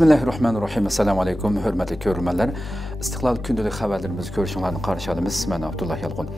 Bismillahirrahmanirrahim. Assalamu alaykum, hörmətli görürmənlər. İstiqlal gündəlik xəbərlərimizi görüşünlərini qarşıladınız. Mən Abdullah Yalqın.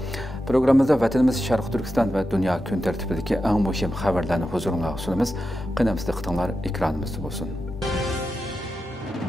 Proqramımızda vətənimiz Şərq Türkistan və dünya gün tərtibindəki ən mühim xəbərlərini huzurunuza sunumuz. Qınamızda qıtınlar ekranımızda olsun.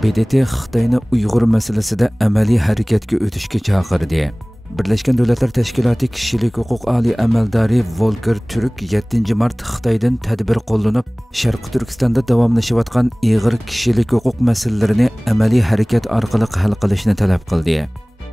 BDT Xitayni Uyğur məsələsində əməli hərəkətə ötüşə çağırdı. Birlashgan davlatlar tashkiloti kishilik huquq oliy amaldori volker turk 7 mart xitoydan tadbir qo'llanib sharqi turkistonda davomlashayotgan ig'ir kishilik huquq masalalarini amaliy harakat orqali hal qilishni talab qildi.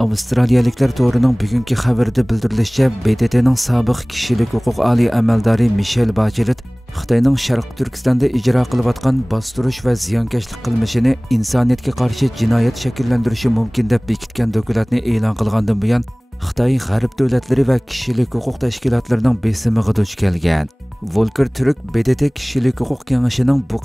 Avstraliyaliklar to'rining bugungi xabarida bildirilishicha bdtning sobiq kishilik huquq oliy amaldori mishel bachelet xitoyning sharq turkistonda ijro qilayotgan bostirish va ziyonkashlik qilmishini insoniyatga qarshi jinoyat shakllantirishi mumkin deb bekitgan dokumentni e'lon qilgandan buyon xitoy g'arb davlatlari va kishilik huquq tashkilotlarining besimiga duch kelgan. Volker turk bdt kishilik huquq kengashining bu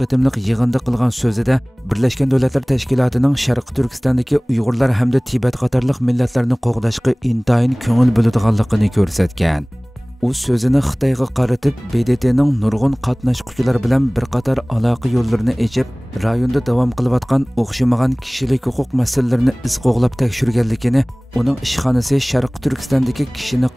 qitimliq yig'inda qilgan so'zida birlashgan davlatlar tashkilotining sharqi turkistondagi uyg'urlar hamda tibat qatorliq millatlarni qo'g'dashga intayin ko'ngil bo'ladiganligini ko'rsatgan. U so'zini xitoyga qaratib bdtning nurg'un qatnashquchilar bilan bir qator aloqa yo'llarini echib rayonda davom qilayotgan o'xshamagan kishilik huquq masalalarini iz qo'g'lab tekshirganligini uning ishxonasi sharqi turkistondagi kishini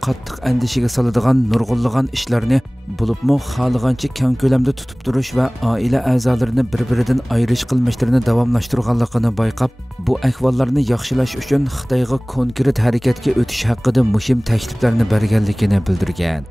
qattiq andishiga soladigan nurg'unlagan ishlarni bo'libmi xohlagancha kang ko'lamda tutib turish va oila a'zolarini bir biridan ayirish qilmishlarini davomlashtirganligini bayqab bu ahvollarni yaxshilash uchun xitoyga konkret harakatga o'tish haqida muhim takliflarni berganligini bildirgan.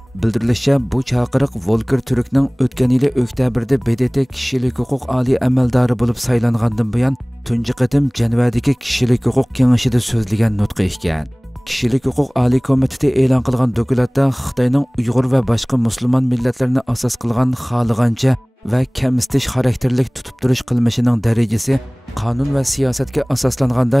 Bildirilishicha bu chaqiriq volker turkning o'tgan yili oktyabrda bdt kishilik huquq oliy amaldori bo'lib saylangandan buyon tunji qatim janvadagi kishilik huquq kengashida so'zlagan nutqi ekan kishilik huquq oliy komiteti e'lon qilgan dokumentda xitoyning uyg'ur va boshqa musulmon millatlarini asos qilgan xohlagancha va kamsitish xarakterlik tutib turish qilmishining darajasi qonun va siyosatga asoslanganda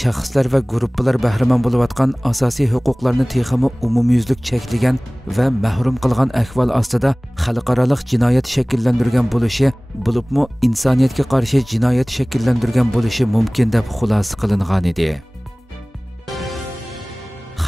shaxslar va guruhlar bahramon bo'layotgan asosiy huquqlarni texmi umumyuzlik cheklagan va mahrum qilgan ahvol ostida xalqaroliq jinoyat shakllantirgan bo'lishi bo'libmi insoniyatga qarshi jinoyat shakllantirgan bo'lishi mumkin deb xulosa qilingan edi.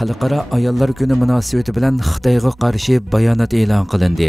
Xalqaro ayollar kuni munosabati bilan xitoyga qarshi bayonot e'lon qilindi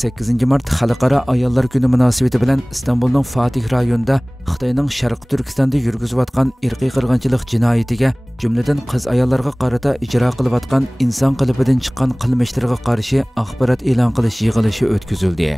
8 mart xalqaro ayollar kuni munosabati bilan istanbulning fatih rayonida xitoyning sharq turkistonda yurgizayotgan irqiy qirg'inchilik jinoyatiga jumladan qiz ayollarga qarata ijro qilayotgan inson qilibidan chiqqan qilmishlarga qarshi axborot e'lon qilish yig'ilishi o'tkazildi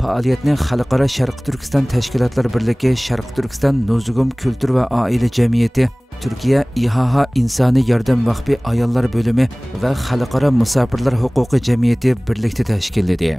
faoliyatni xalqaro sharq turkiston tashkilotlar birligi sharq turkiston nuzugum kultur va oila jamiyati turkiya ihaha insoniy yordam maxfiy ayollar bo'limi va xalqaro musofirlar huquqi jamiyati birlikda tashkilladi.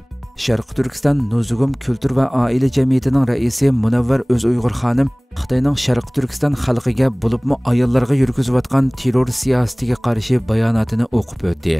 Sharqi turkiston nuzugum kultur va oila jamiyatining raisi munavvar o'z uyg'ur xonim xitoyning sharqi turkiston xalqiga bo'libmi ayollarga yurgizayotgan terror siyosatiga qarshi bayonotini o'qib o'tdi.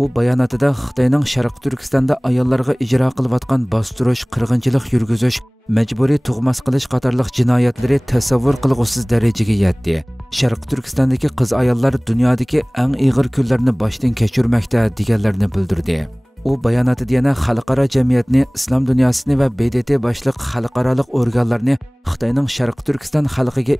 U bayonotida xitoyning sharqi turkistonda ayollarga ijro qilayotgan bostirish qirg'inchilik yurgizish majburiy tug'mas qilish qatorliq jinoyatlari tasavvur qilg'usiz darajaga yetdi. Sharqi turkistondagi qiz ayollar dunyodagi eng ig'ir kunlarni boshdan kechirmoqda deganlarini bildirdi. U bayonotida yana xalqaro jamiyatni islom dunyosini va bdt boshliq xalqaroliq organlarni xitoyning sharqi turkiston xalqiga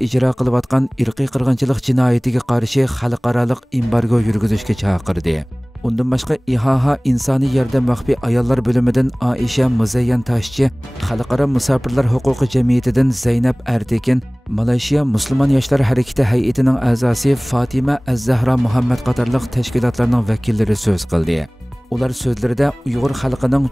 ijro qilayotgan irqiy qirg'inchilik jinoyatiga qarshi xalqaroliq embargo yurgizishga chaqirdi. Ondan başqa İHH İnsani Yardım Vakfi Ayallar bölümüdən Aişə Muzayyan Taşçı, Xalqara Musafirlər Hüquqi Cəmiyyətidən Zeynəb Ərtekin, Malayşiya Müslüman Yaşlar Hərəkəti Heyətinin əzası Fatima Əz-Zəhra Muhammad qatarlıq təşkilatlarının vəkilləri söz qıldı. Ular so'zlarida uyg'ur xalqining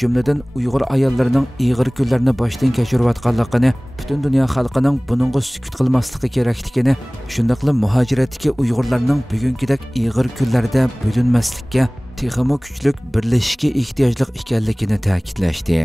jumladan uyg'ur ayollarining iyg'ir kunlarni boshdan kechirayotganligini butun dunyo xalqining buningga sukut qilmasligi kerakligini shundoqla muhojiratdagi uyg'urlarning bugungidek iyg'ir kunlarda bo'linmaslikka texmi kuchlik birlashishga ehtiyojli ekanligini ta'kidlashdi.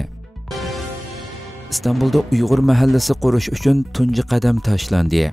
Istanbulda uyg'ur mahallasi qurish uchun tunji qadam tashlandi.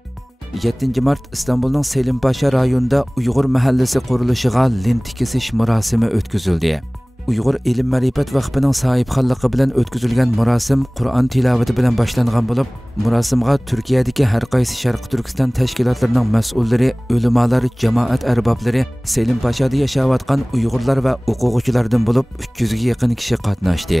7 mart istanbulning selimpasha rayonida uyg'ur mahallasi qurilishiga lent kesish marosimi o'tkazildi. Uyg'ur ilm ma'rifat vaqfining sohibxonligi bilan o'tkazilgan marosim qur'on tilovati bilan boshlangan bo'lib marosimga turkiyadagi har qaysi sharqi turkiston tashkilotlarining mas'ullari ulamolar jamoat arboblari selimpashada yashayotgan uyg'urlar va o'quvchilardan bo'lib 300 ga yaqin kishi qatnashdi.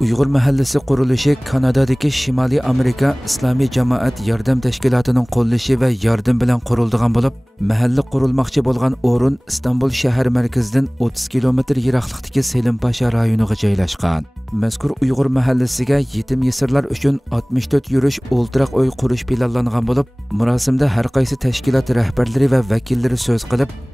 Uyg'ur mahallasi qurilishi kanadadagi shimoliy amerika islomiy jamoat yordam tashkilotining qo'llashi va yordam bilan qurildigan bo'lib mahalla qurilmoqchi bo'lgan o'rin istanbul shahar markazidan 30 kilometr yiroqlikdagi selimpasha rayoniga joylashgan. Mazkur uyg'ur mahallasiga yetim yesirlar uchun 64 yurish o'ltiraq uy qurish planlangan bo'lib murosimda har qaysi tashkilot rahbarlari va vakillari so'z qilib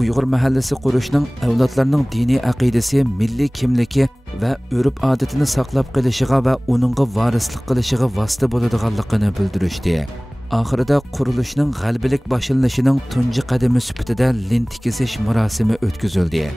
uyg'ur mahallasi qurishning avlodlarning diniy aqidasi milliy kimligi ve örüp adetini saklap gelişiga ve onunga varislik gelişiga vasıta boludiganlygyny bildirişdi. Ahirida qurulishning g'albilik boshlanishining tunji qadami sifatida lint kesish murosimi o'tkazildi.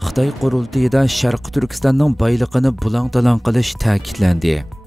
Xitoy qurultiyida Sharq Turkistonning boyligini bulang-talang qilish ta'kidlandi.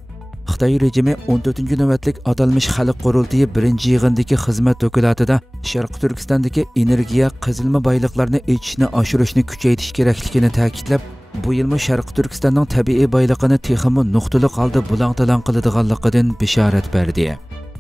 Xitoy rejimi 14 navbatlik atalmish xalq qurultiyi birinchi yig'indagi xizmat dokumentida sharqi turkistondagi energiya qazilma boyliqlarni echishni oshirishni kuchaytirish kerakligini ta'kidlab bu yilmi sharqi turkistonning tabiiy boyligini texmi nuqtali holda bulang talang qiladiganligidan bishorat berdi.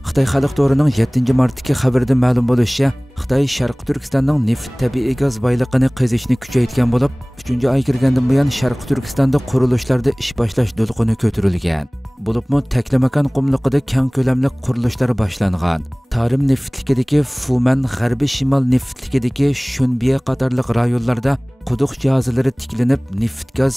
Xitoy xalq to'rining 7 martdagi xabarida ma'lum bo'lishicha xitoy sharqi turkistonning neft tabiiy gaz boyligini qazishni kuchaytgan bo'lib 3 oy kirgandan buyon sharqi turkistonda qurilishlarda ish boshlash to'lqini ko'tarilgan. Bo'libmi taklamakan qumliqida keng ko'lamli qurilishlar boshlangan tarim neftlikidagi fuman g'arbiy shimol neftlikidagi shunbiya qatorliq rayonlarda quduq jihozlari tiklanib neft gaz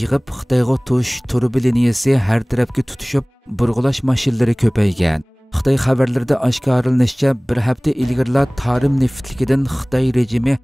yig'ib xitoyga tush turbi liniyasi har tarafga tutishib burg'ulash mashinalari ko'paygan xitoy xabarlarida oshkorlanishicha bir hafta ilgirla tarim neftlikidan xitoy rejimi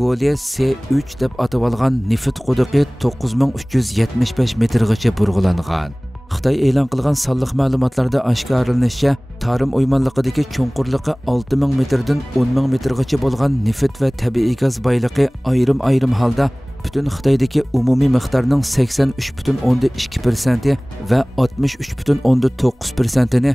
goliya c3 deb atab olgan neft quduqi 9375 metrgacha burg'ulangan xitoy e'lon qilgan sonliq ma'lumotlarda oshkorlanishicha tarim o'ymonliqidagi cho'nqurligi 6000 metrdan 10000 metrgacha bo'lgan neft va tabiiy gaz boyligi ayrim ayrim holda butun xitoydagi umumiy miqdorning 83,2% va 63,9%ni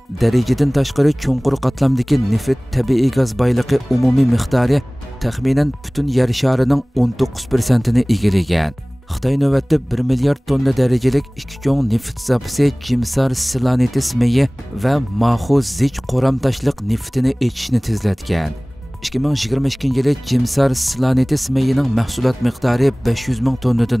darajadan tashqari cho'nqur qatlamdagi neft tabiiy gaz boyligi umumiy miqdori taxminan butun yer sharining 19%ni egallagan Xitay növətdə 1 milyard tonna dərəcəlik iki çoğ neft zapısı Cimsar Silaneti smeyi və Maxu Zich qoramdaşlıq neftini etişini tezlətkən. 2022 yılı Cimsar Silaneti smeyinin məhsulat miqdarı 500 min tonnadan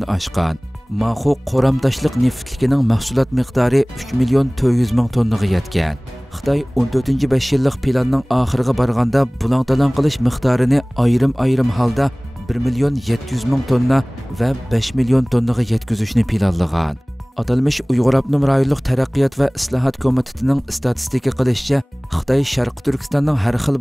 aşqan. Maxu qoramdaşlıq neftlikinin məhsulat miqdarı 3 milyon 400 min tonnağa yetkən. Xitay 14-ci 5 yıllık planının axırığı barğanda bulantalan qılış miqdarını ayrım-ayrım halda 1 million 700 ming tonna va 5 million tonnaga yetkazishni planlagan. Atalmish Uyg'ur Abnum rayonlik taraqqiyot va islohot komitetining statistika qilishicha, Xitoy Sharq Turkistonning har xil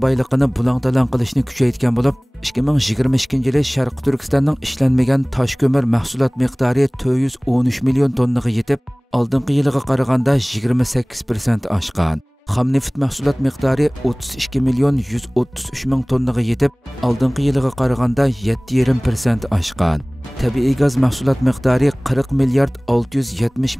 boyligini bulang-talang qilishni kuchaytgan bo'lib, 2022 yili Sharq Turkistonning ishlanmagan tosh ko'mir mahsulot miqdori 413 million tonnaga yetib, oldingi yilga qaraganda 28% oshgan. Қам нефт мәхсулат мектары 32 миллион 133 мүн тоннығы етіп, алдыңғы еліғі қарығанда 7,20% ашқан. Табиғи газ мәхсулат мектары 40 миллиард 670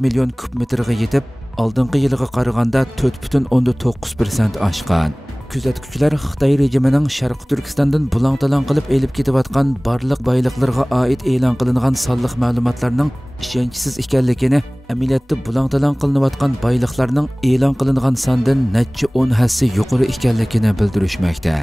миллион күп метрғы етіп, алдыңғы еліғі қарығанда 4,19% ашқан күзәткүчләр Хытай режимының Шәрқ Түркістандан бұлаң-талаң қылып әліп кетіп атқан барлық байлықларға аид елан қылынған саллық мәліматларның ishonchsiz ekanligini amaliyotda bulang talang qilinayotgan boyliqlarning e'lon qilingan sandan 10 o'n hassi yuqori ekanligini bildirishmoqda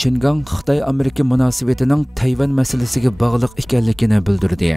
chingang xitoy amerika munosabatining tayvan masalasiga bog'liq ekanligini bildirdi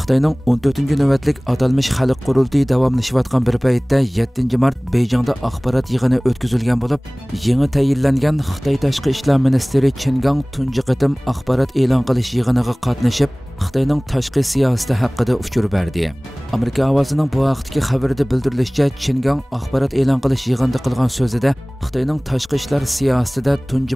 xitoyning 14 navbatlik atalmish xalq qurultiyi davomlashayotgan bir paytda 7 mart beyjingda axborot yig'ini o'tkazilgan bo'lib yangi tayinlangan xitoy tashqi ishlar ministri chingang tunji qatim axborot e'lon qilish yig'iniga qatnashib xitoyning tashqi siyosati haqida uchur berdi. Amerika ovozining bu vaqtdagi xabarida bildirilishicha chingang axborot e'lon qilish yig'inida qilgan so'zida xitoyning tashqi ishlar siyosatida tunji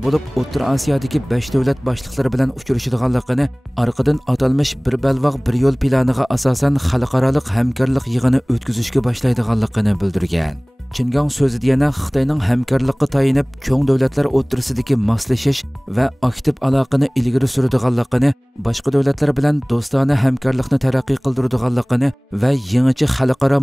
bo'lib o'rta osiyodagi 5 davlat boshliqlari bilan uchrashadiganligini orqadan atalmish bir balvoq bir yo'l planiga asosan xalqaro hamkorlik yig'ini o'tkazishga boshlaydiganligini bildirgan Чинган so'zida yana Xitoyning hamkorlikqa tayinib, cho'ng davlatlar o'rtasidagi moslashish va aktiv aloqani ilgari suradiganligini, boshqa davlatlar bilan do'stona hamkorlikni taraqqiy qildiradiganligini va yangicha xalqaro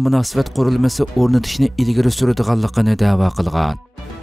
munosabat qurilmasi o'rnatishni ilgari suradiganligini da'vo qilgan.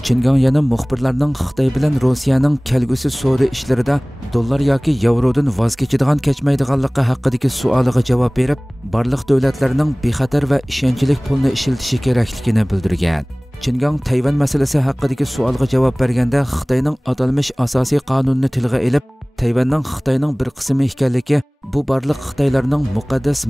Çinganyanın muxbirlərinin Xitay bilan Rusiyanın kelgusi savdo işlərində dollar yoki yevrodan voz keçidigan keçməydiganlığı haqqındakı sualiga javob berib, barlıq dövlətlərinin bexatar və ishonchlik pulni ishiltishi kerakligini bildirgan. Çingang Tayvan masalasi haqidagi savolga javob berganda Xitoyning atalmish asosiy qonunni tilga ilib, tayvanning xitoyning bir qismi ekanligi bu barliq xitoylarning muqaddas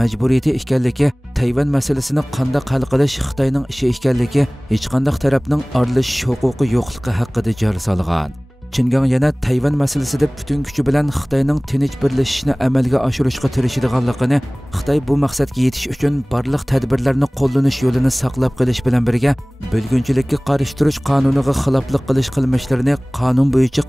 majburiyati ekanligi tayvan masalasini qanday hal qilish xitoyning ishi ekanligi hech qanday tarafning aralashish huquqi yo'qligi haqida jar solgan Чинган yana Tayvan masalasida butun kuchi bilan Xitoyning tinch birlashishni amalga oshirishga tirishadiganligini, Xitoy bu maqsadga yetish uchun barliq tadbirlarni qo'llanish yo'lini saqlab qolish bilan birga bo'lgunchilikka qarshi turish qonuniga xiloflik qilish qilmishlarini qonun bo'yicha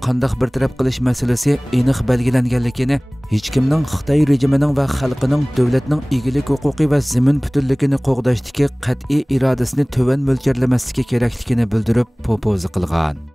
qandoq bartaraf qilish masalasi aniq belgilanganligini, hech kimning Xitoy rejimining va xalqining davlatning egilik huquqi va zamin butunligini qo'g'dashdagi qat'iy irodasini to'van mo'ljallanmasligi kerakligini bildirib propoza qilgan.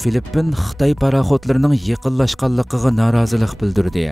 Филиппин Қытай пароходларының еқыллашқанлығыға наразылық білдірді.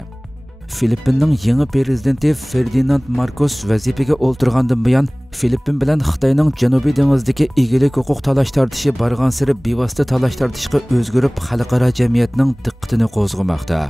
Филиппиннің еңі президенті Фердинанд Маркос вазипеге олтырғандың бұян, Филиппин білін Қытайның Жануби деңіздегі игілік құқық талаш тартышы барған сірі бейвасты талаш тартышқа өзгіріп, халықара жәмиетінің диққатini қозғымақты.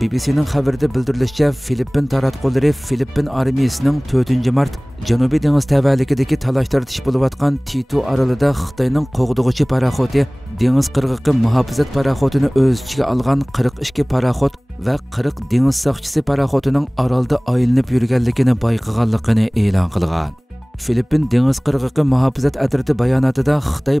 BBC'ning xabarida bildirilishicha, Filippin taratqullari Filippin armiyasining 4-mart Janubiy dengiz tavallikidagi talash tartish bo'layotgan Tito orolida Xitoyning qo'g'dug'ichi paraxoti dengiz qirg'iqi muhofazat paraxotini o'z ichiga olgan 42 paraxot va 40 dengiz soqchisi paraxotining orolda aylanib yurganligini bayqaganligini e'lon qilgan. Filippin dengiz qirg'iqi muhofazat atriti bayonotida Xitoy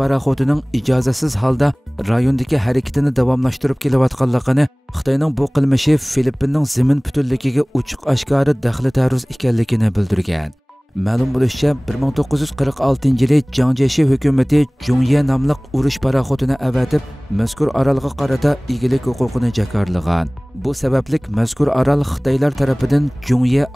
paraxotining ijozatsiz holda rayondagi harakatini davomlashtirib kelayotganligini, Xitoyning bu qilmishi Filippinning zimin butunligiga ochiq oshkora daxli taruz ekanligini bildirgan. Ma'lum bo'lishicha, 1946 yili Jangjeshi hukumati Jungye nomli urush paraxotini avatib, mazkur orolga qarata egilik huquqini jakarlagan. Bu sabablik mazkur orol Xitoylar tomonidan Jungye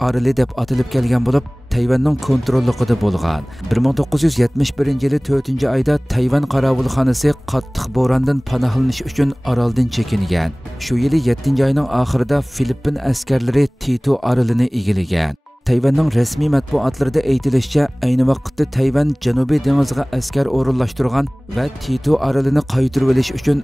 oroli deb atalib kelgan bo'lib, Tayvanning kontrolligida bo'lgan. 1971 yili 4-oyda Tayvan qorovulxonasi qattiq bo'rondan panohlanish uchun oroldan chekingan. Shu yili 7-oyning oxirida Filippin askarlari Tito orolini egillagan. Tayvanning rasmiy matbuotlarida aytilishicha, ayni vaqtda Tayvan Janubiy dengizga askar o'rinlashtirgan va Tito orolini qaytarib olish uchun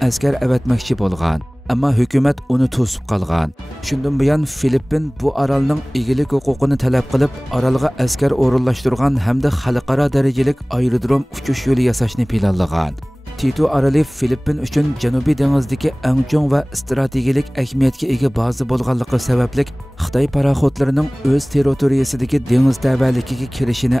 askar avatmoqchi bo'lgan. Ammo hukumat uni to'sib qolgan. Shundan buyon Filippin bu orolning egilik huquqini talab qilib, orolga askar o'rinlashtirgan hamda xalqaro darajalik aerodrom uchish yo'li yasashni planlagan. Tito oroli Filippin uchun Janubiy dengizdagi eng chong va strategik ahamiyatga ega baza bo'lganligi sababli Xitoy paraxodlarining o'z territoriyasidagi dengiz tavalligiga kirishini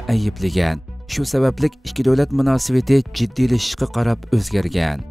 ayblagan. Shu sababli ikki davlat munosabati jiddiylashishga qarab o'zgargan.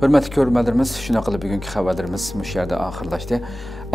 Hurmatli ko'ruvchilarimiz, shuna qilib bugungi xabarlarimiz mush yerda oxirlashdi.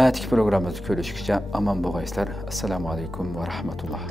Atiki programmamizni ko'rishguncha omon bo'lgaysizlar. Assalomu alaykum va rahmatulloh.